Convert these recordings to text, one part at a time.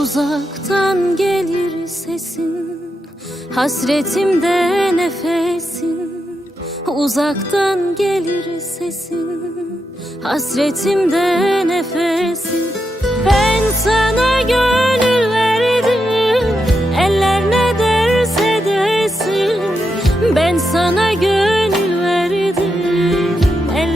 Uzaktan gelir sesin Hasretimde nefesin. Uzaktan gelir sesin Hasretimde nefesin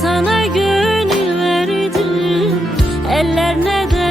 sana gönül verdim. Eller ne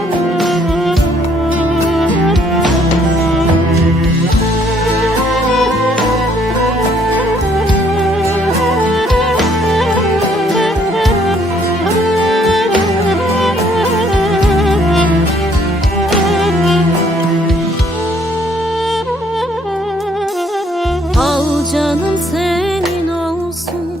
canım senin olsun.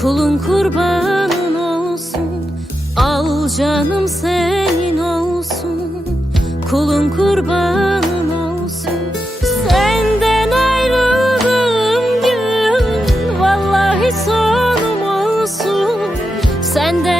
Kulun kurbanın olsun. Al canım senin olsun. Kulun kurbanın olsun. Senden ayrıldığım gün Vallahi sonum olsun. Senden